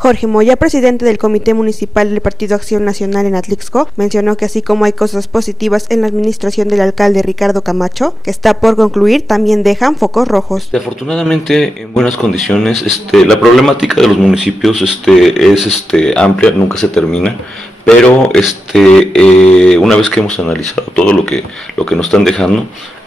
Jorge Moya, presidente del Comité Municipal del Partido Acción Nacional en Atlixco, mencionó que así como hay cosas positivas en la administración del alcalde Ricardo Camacho, que está por concluir, también dejan focos rojos. Afortunadamente, en buenas condiciones, este, la problemática de los municipios este, es este, amplia, nunca se termina, pero este, eh, una vez que hemos analizado todo lo que, lo que nos están dejando,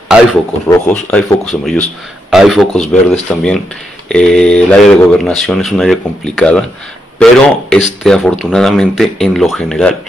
hay focos rojos, hay focos amarillos, hay focos verdes también. Eh, el área de gobernación es un área complicada, pero este, afortunadamente en lo general,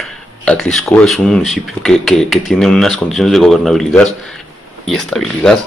Atlisco es un municipio que, que, que tiene unas condiciones de gobernabilidad y estabilidad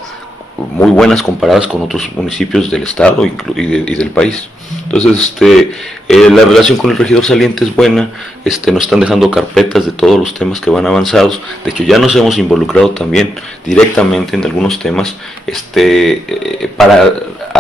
muy buenas comparadas con otros municipios del estado y, de, y del país. Entonces, este, eh, la relación con el regidor saliente es buena, este, nos están dejando carpetas de todos los temas que van avanzados, de hecho ya nos hemos involucrado también directamente en algunos temas este, eh, para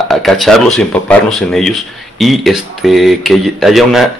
acacharlos y empaparnos en ellos y este, que haya una,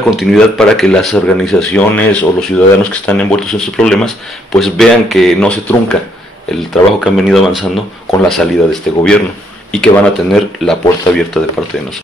continuidad para que las organizaciones o los ciudadanos que están envueltos en estos problemas pues vean que no se trunca el trabajo que han venido avanzando con la salida de este gobierno y que van a tener la puerta abierta de parte de nosotros.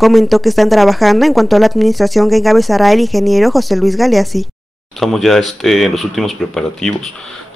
Comentó que están trabajando en cuanto a la administración que encabezará el ingeniero José Luis Galeazzi. Estamos ya este, en los últimos preparativos,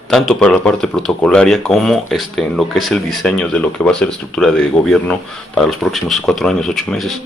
tanto para la parte protocolaria como este, en lo que es el diseño de lo que va a ser la estructura de gobierno para los próximos cuatro años, ocho meses.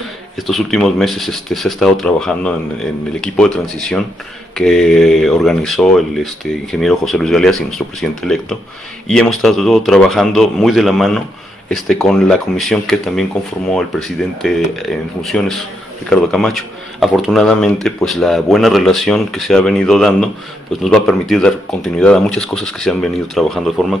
Estos últimos meses este, se ha estado trabajando en, en, el equipo de transición que organizó el este, ingeniero José Luis Galeazzi, nuestro presidente electo, y hemos estado trabajando muy de la mano este, con la comisión que también conformó el presidente en funciones, Ricardo Camacho. Afortunadamente, pues la buena relación que se ha venido dando, pues nos va a permitir dar continuidad a muchas cosas que se han venido trabajando de forma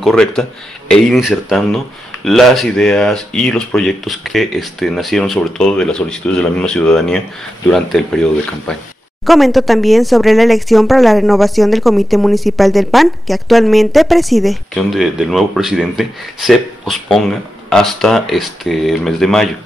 correcta e ir insertando las ideas y los proyectos que este, nacieron sobre todo de las solicitudes de la misma ciudadanía durante el periodo de campaña. Comentó también sobre la elección para la renovación del Comité Municipal del PAN, que actualmente preside. De, del nuevo presidente se posponga hasta este, el mes de mayo.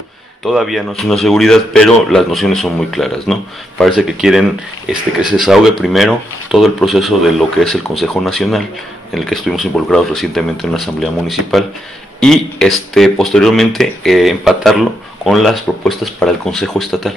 Todavía no es una seguridad, pero las nociones son muy claras, ¿no? Parece que quieren este, que se desahogue primero todo el proceso de lo que es el Consejo Nacional, en el que estuvimos involucrados recientemente en una asamblea municipal, y este, posteriormente eh, empatarlo con las propuestas para el Consejo Estatal.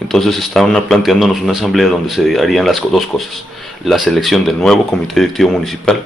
Entonces estaban planteándonos una asamblea donde se harían las dos cosas, la selección del nuevo Comité Directivo Municipal,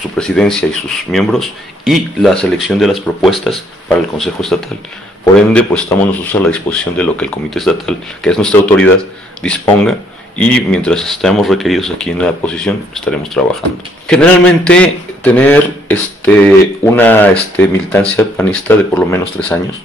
su presidencia y sus miembros, y la selección de las propuestas para el Consejo Estatal. Por ende, pues estamos nosotros a la disposición de lo que el Comité Estatal, que es nuestra autoridad, disponga y mientras estemos requeridos aquí en la posición estaremos trabajando. Generalmente tener este, una este, militancia panista de por lo menos tres años,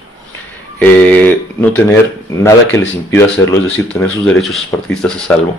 eh, no tener nada que les impida hacerlo, es decir, tener sus derechos partidistas a salvo,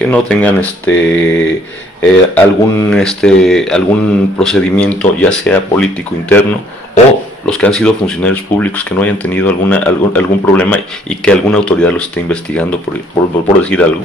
que no tengan este, eh, algún, este, algún procedimiento, ya sea político interno o los que han sido funcionarios públicos que no hayan tenido alguna, algún, algún problema y que alguna autoridad los esté investigando, por, por, por, decir algo,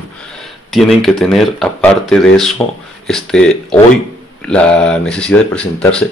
tienen que tener, aparte de eso, este, hoy la necesidad de presentarse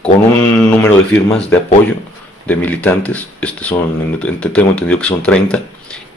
con un número de firmas de apoyo de militantes, este son, tengo entendido que son 30,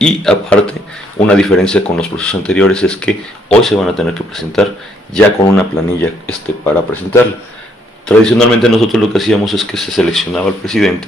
y aparte, una diferencia con los procesos anteriores es que hoy se van a tener que presentar ya con una planilla este, para presentarla. Tradicionalmente nosotros lo que hacíamos es que se seleccionaba al presidente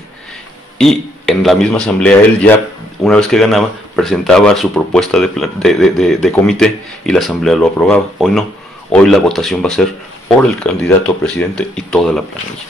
y en la misma asamblea él ya, una vez que ganaba, presentaba su propuesta de, de, de, de comité y la asamblea lo aprobaba. Hoy no, hoy la votación va a ser por el candidato a presidente y toda la planilla.